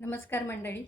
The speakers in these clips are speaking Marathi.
नमस्कार मंडळी.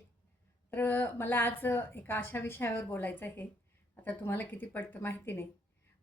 तर मला आज एका अशा विषयावर बोलायचं आहे. आता तुम्हाला किती पडतं माहिती नाही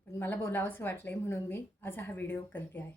पण मला बोलावंसं वाटलं आहे म्हणून मी आज हा व्हिडिओ करते आहे.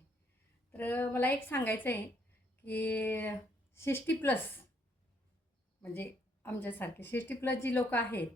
तर मला एक सांगायचं आहे की शिष्टी प्लस म्हणजे आमच्यासारखे शिष्टी प्लस जी लोकं आहेत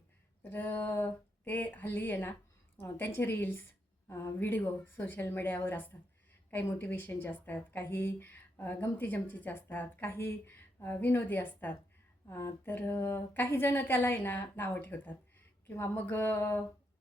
तर ते हल्ली आहे ना त्यांचे रील्स व्हिडिओ सोशल मीडियावर असतात. काही मोटिवेशनचे असतात काही गमती जमतीचे असतात काही विनोदी असतात. तर काही जण त्याला आहे ना नावं ठेवतात. किंवा मग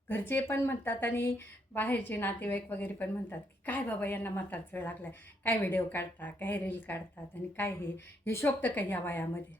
घरचे पण म्हणतात आणि बाहेरचे नातेवाईक वगैरे पण म्हणतात की काय बाबा यांना म्हातारचं लागला आहे काय व्हिडिओ काढता काय रील काढतात आणि काय हे? हे शोभतं का ह्या वयामध्ये?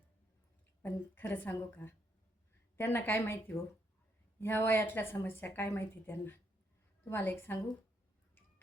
पण खरं सांगू का? त्यांना काय माहिती हो? ह्या वयातल्या समस्या काय माहिती त्यांना? तुम्हाला एक सांगू?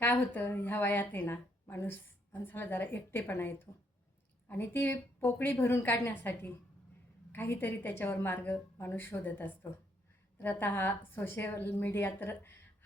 काय होतं? ह्या वयात आहे ना माणूस माणसाला जरा एकटेपणा येतो. आणि ती पोकळी भरून काढण्यासाठी काहीतरी त्याच्यावर मार्ग माणूस शोधत असतो. तर आता हा सोशल मीडिया तर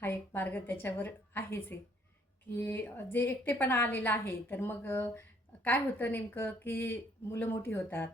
हा एक मार्ग त्याच्यावर आहेच आहे. की जे एकटेपणा आलेला आहे तर मग काय होतं नेमकं की मुलं मोठी होतात.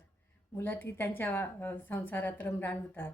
मुलं ती त्यांच्या संसारात रमराण होतात.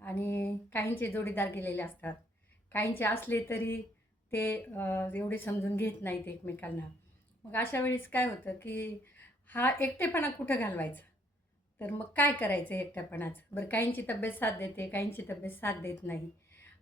आणि काहींचे जोडीदार गेलेले असतात. काहींचे असले तरी ते एवढे समजून घेत नाहीत एकमेकांना. मग अशा वेळेस काय होतं की हा एकटेपणा कुठं घालवायचा? तर मग काय करायचं एकट्यापणाचं बरं काहींची तब्येत साथ देते काहींची तब्येत साथ देत नाही.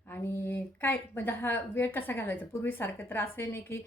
आणि काय म्हणजे हा वेळ कसा घालवायचा? पूर्वीसारखं तर असं नाही की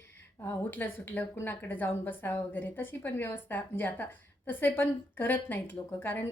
उठलं सुटलं कुणाकडे जाऊन बसा वगैरे तशी पण व्यवस्था म्हणजे आता तसे पण करत नाहीत लोक. कारण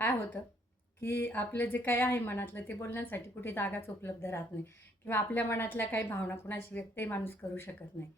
काय होतं की आपलं जे काय आहे मनातलं ते बोलण्यासाठी कुठे जागाच उपलब्ध राहत नाही. किंवा आपल्या मनातल्या काही भावना कुणाशी व्यक्तही माणूस करू शकत नाही.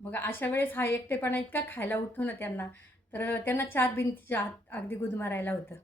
मग अशा वेळेस हा एकटेपणा इतका खायला उठतो ना त्यांना तर त्यांना चार भिंतीच्या आत अगदी गुदमारायला होतं.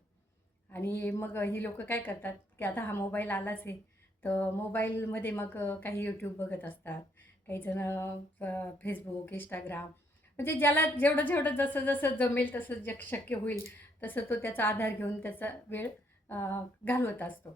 आणि मग ही लोक काय करतात की आता हा मोबाईल आलाच आहे. तर मोबाईलमध्ये मग काही यूट्यूब बघत असतात काही जणं फेसबुक इंस्टाग्राम म्हणजे ज्याला जेवढं जेवढं जसं जसं जमेल तसं जे शक्य होईल तसं तो त्याचा आधार घेऊन त्याचा वेळ घालवत असतो.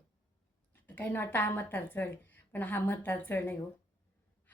तर काही वाटतं हा म्हातार चढ पण हा म्हातार चढ नाही हो.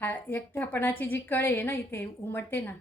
हा एकट्यापणाची जी कळ आहे ना इथे उमटते ना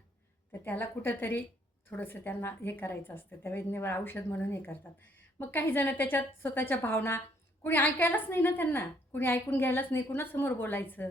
तर त्याला कुठंतरी थोडंसं त्यांना हे करायचं असतं. त्या वेदनेवर औषध म्हणून हे करतात. मग काही जण त्याच्यात स्वतःच्या भावना कुणी ऐकायलाच नाही ना त्यांना. कुणी ऐकून घ्यायलाच नाही. कुणासमोर बोलायचं?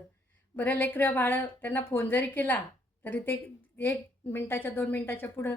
बरं लेकरं बाळं त्यांना फोन जरी केला तरी ते एक मिनटाच्या दोन मिनटाच्या पुढं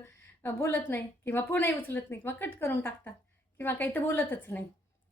बोलत नाही किंवा फोनही उचलत नाही किंवा कट करून टाकतात किंवा काही तर बोलतच नाही.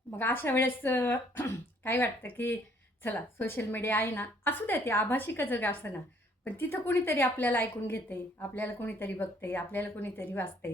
मग अशा वेळेस काय वाटतं की चला सोशल मीडिया आहे ना असू द्या ते आभाषिकच जग असं ना पण तिथं कोणीतरी आपल्याला ऐकून घेते आपल्याला कोणीतरी बघते आपल्याला कोणीतरी वाचते.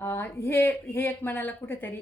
हे हे एक मनाला कुठेतरी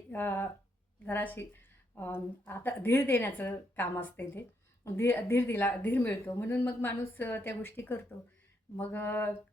जराशी आता धीर देण्याचं काम असते ते. धीर धीर दिला धीर मिळतो. म्हणून मग माणूस त्या गोष्टी करतो. मग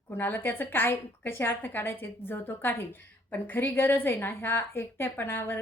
कुणाला त्याचं काय कसे अर्थ काढायचे जो तो काढील. पण खरी गरज आहे ना ह्या एकट्यापणावर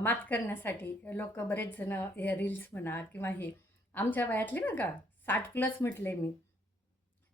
मात करण्यासाठी लोक बरेच जण हे रील्स म्हणा किंवा हे आमच्या वयातले ना का साठ प्लस म्हटले मी.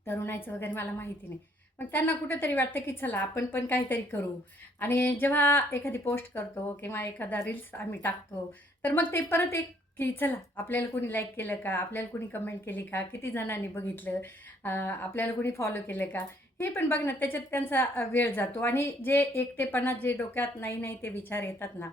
तरुणाईचं वगैरे मला माहिती नाही. पण त्यांना कुठेतरी वाटतं की चला आपण पण काहीतरी करू. आणि जेव्हा एखादी पोस्ट करतो किंवा एखादा रील्स आम्ही टाकतो तर मग ते परत एक की चला आपल्याला कोणी लाईक केलं का? आपल्याला कोणी कमेंट केली का? किती जणांनी बघितलं? आपल्याला कोणी फॉलो केलं का? हे पण बघणं त्याच्यात त्यांचा वेळ जातो. आणि जे एकटेपणा जे डोक्यात नाही नाही ते विचार येतात ना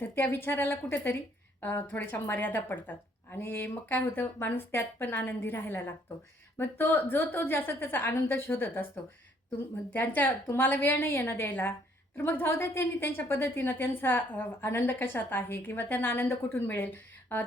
तर त्या विचाराला कुठेतरी थोड्याशा मर्यादा पडतात. आणि मग काय होतं माणूस त्यात पण आनंदी राहायला लागतो. मग तो जो तो जास्त त्याचा आनंद शोधत असतो तुम त्यांच्या तुम्हाला वेळ नाही आहे ना द्यायला तर मग जाऊ द्या त्यांनी त्यांच्या पद्धतीनं त्यांचा आनंद कशात आहे किंवा त्यांना आनंद कुठून मिळेल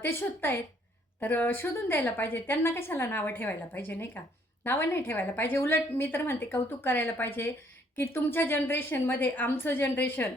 ते शोधतायत. तर शोधून द्यायला पाहिजे. त्यांना कशाला नावं ठेवायला पाहिजे नाही का? नावं नाही ठेवायला पाहिजे. उलट मी तर म्हणते कौतुक करायला पाहिजे की तुमच्या जनरेशनमध्ये आमचं जनरेशन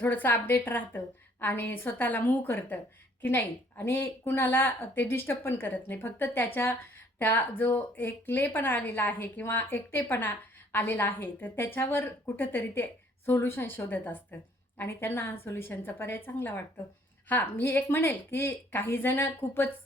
थोडंसं अपडेट राहतं आणि स्वतःला मूव करतं. की नाही? आणि कुणाला ते डिस्टर्ब पण करत नाही. फक्त त्याच्या त्या जो एकलेपणा आलेला आहे किंवा एकटेपणा आलेला आहे तर त्याच्यावर कुठंतरी ते सोल्युशन शोधत असतं. आणि त्यांना हा सोल्युशनचा पर्याय चांगला वाटतो. हां मी एक म्हणेल की काही जण खूपच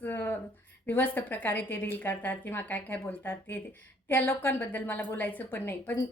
विवस्त प्रकारे ते रील करतात किंवा काय काय बोलतात ते ते- त्या लोकांबद्दल मला बोलायचं पण नाही. पण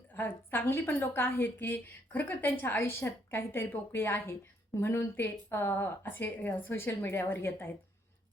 चांगली पण लोकं आहेत की खरोखर त्यांच्या आयुष्यात काहीतरी पोकळी आहे. म्हणून ते असे सोशल मीडियावर येत आहेत.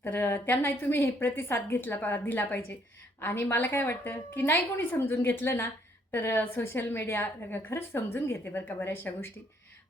तर त्यांनाही तुम्ही प्रतिसाद घेतला पा दिला पाहिजे. आणि मला काय वाटतं की नाही कोणी समजून घेतलं ना तर सोशल मीडिया खरंच समजून घेते बरं का बऱ्याचशा गोष्टी.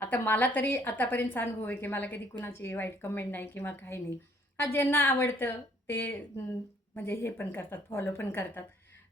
आता मला तरी आतापर्यंत अनुभव आहे की मला कधी कुणाची वाईट कमेंट नाही किंवा काही नाही. हा ज्यांना आवडतं ते म्हणजे हे पण करतात फॉलो पण करतात.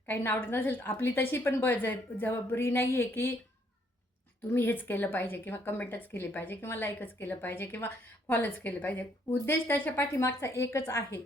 काही आवडत नसेल आपली तशी पण ब जबाबदारी नाही आहे की तुम्ही हेच केलं पाहिजे किंवा कमेंटच केली पाहिजे किंवा लाईकच केलं पाहिजे किंवा फॉलोच केलं पाहिजे. उद्देश त्याच्या पाठीमागचा एकच आहे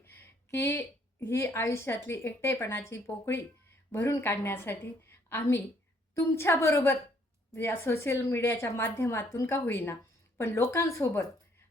की ही आयुष्यातली एकटेपणाची पोकळी भरून काढण्यासाठी आम्ही तुमच्याबरोबर म्हणजे या सोशल मीडियाच्या माध्यमातून का होईना पण लोकांसोबत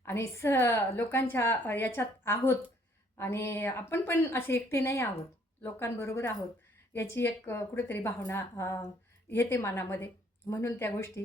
आणि स लोकांच्या याच्यात आहोत आणि आपण पण असे एकटे नाही आहोत लोकांबरोबर आहोत याची एक कुठेतरी भावना येते मनामध्ये. म्हणून त्या गोष्टी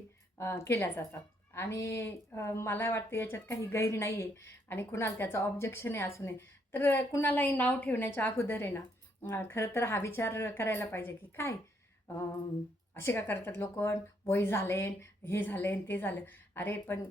केल्या जातात. आणि मला वाटतं याच्यात काही गैर नाही आहे आणि कुणाला त्याचं ऑब्जेक्शन आहे असू नये. तर कुणालाही नाव ठेवण्याच्या अगोदर आहे ना खरं तर हा विचार करायला पाहिजे की काय असे का करतात लोक? वय झाले हे झाले ते झालं. अरे पण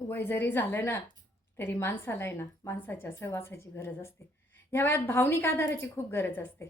वय जरी झालं ना तरी माणसाला आहे ना माणसाच्या सहवासाची गरज असते. ह्या वयात भावनिक आधाराची खूप गरज असते.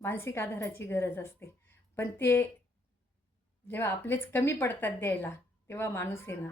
मानसिक आधाराची गरज असते. पण ते जेव्हा आपलेच कमी पडतात द्यायला तेव्हा माणूस आहे ना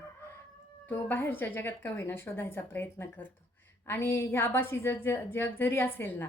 तो बाहेरच्या जगात का होईना शोधायचा प्रयत्न करतो. आणि ह्या आभासी जग ज जग जरी असेल ना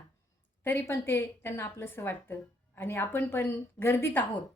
तरी पण ते त्यांना आपलंसं वाटतं. आणि आपण पण गर्दीत आहोत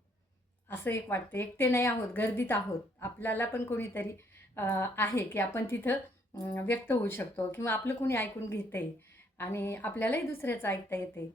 असं एक वाटतं. एकटे नाही आहोत गर्दीत आहोत. आपल्याला पण कोणीतरी आहे की आपण तिथं व्यक्त होऊ शकतो किंवा आपलं कोणी ऐकून घेतं आहे आणि आपल्यालाही दुसऱ्याचं ऐकता येते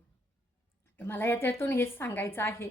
मला याच्यातून हेच सांगायचं आहे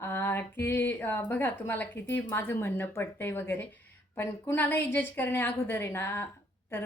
की बघा तुम्हाला किती माझं म्हणणं पडतंय वगैरे पण कुणालाही जज करण्या अगोदर आहे ना तर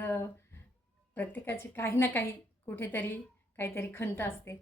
प्रत्येकाची काही ना काही कुठेतरी काहीतरी खंत असते.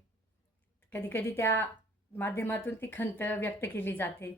कधी कधी त्या माध्यमातून ती खंत व्यक्त केली जाते.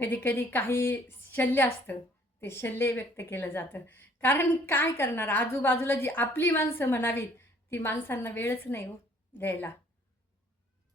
कधी कधी काही शल्य असतं ते शल्य व्यक्त केलं जातं. कारण काय करणार? आजूबाजूला जी आपली माणसं म्हणावीत ती माणसांना वेळच नाही हो द्यायला.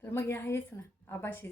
तर मग हे आहेच ना आभाशी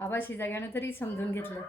जग आभाशी जगानं तरी समजून घेतलं.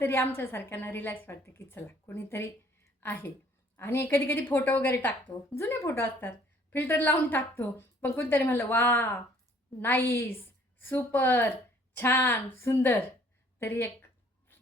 तरी आमच्यासारख्यांना रिलॅक्स वाटतं की चला कोणीतरी आहे. आणि कधी कधी फोटो वगैरे टाकतो. जुने फोटो असतात. फिल्टर लावून टाकतो. पण कोणतरी म्हणलं वा नाईस सुपर छान सुंदर. तरी एक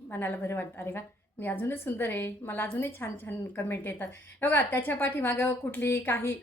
मनाला बरं वाटतं अरे का मी अजूनच सुंदर आहे. मला अजूनही छान छान कमेंट येतात. हे बघा त्याच्या पाठीमागं कुठली काही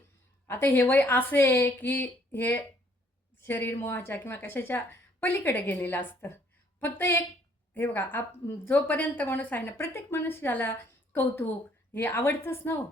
आता हे वय असे की हे शरीर मोहाच्या किंवा कशाच्या पलीकडे गेलेलं असतं. फक्त एक हे बघा आप जोपर्यंत माणूस आहे ना प्रत्येक मनुष्याला कौतुक हे आवडतंच ना हो.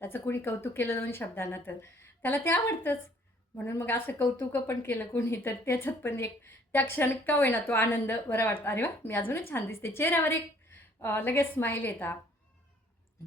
त्याचं कोणी कौतुक केलं दोन शब्दांना तर. त्याला ते आवडतंच. म्हणून मग असं कौतुक पण केलं कोणी तर त्याच्यात पण एक त्या क्षण का होईना तो आनंद बरा वाटतो. अरे वा मी अजूनच छान दिसते. चेहऱ्यावर एक लगेच स्माईल येतात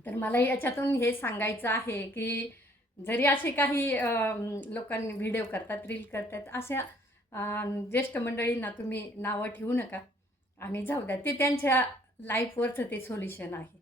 तर मला याच्यातून हे सांगायचं आहे की जरी असे काही लोकांनी व्हिडिओ करतात रील करतात अशा ज्येष्ठ मंडळींना तुम्ही नावं ठेवू नका. आणि जाऊ द्या ते त्यांच्या लाईफवरचं ते सोल्युशन आहे.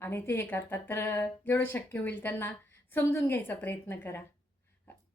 आणि ते हे करतात. तर जेवढं शक्य होईल त्यांना समजून घ्यायचा प्रयत्न करा.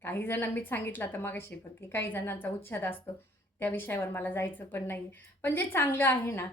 काही मी सांगितलं तर मागाशी पण की काही जणांचा उच्छाद असतो त्या विषयावर मला जायचं पण नाही पण जे चांगलं आहे ना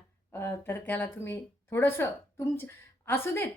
तर त्याला तुम्ही थोडंसं तुमच्या असू देत.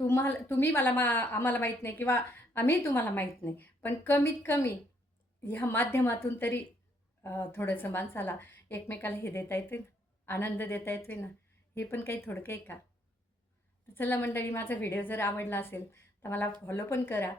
तुम्हाला तुम्ही मला मा आम्हाला माहीत नाही किंवा आम्ही तुम्हाला माहीत नाही. पण कमीत कमी ह्या माध्यमातून तरी थोडंसं माणसाला एकमेकाला हे देता येते ना आनंद देता येतोय ना हे पण काही थोडकं आहे का? तर चला मंडळी माझा व्हिडिओ जर आवडला असेल तर मला फॉलो पण करा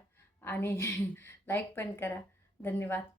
आणि लाईक पण करा. धन्यवाद.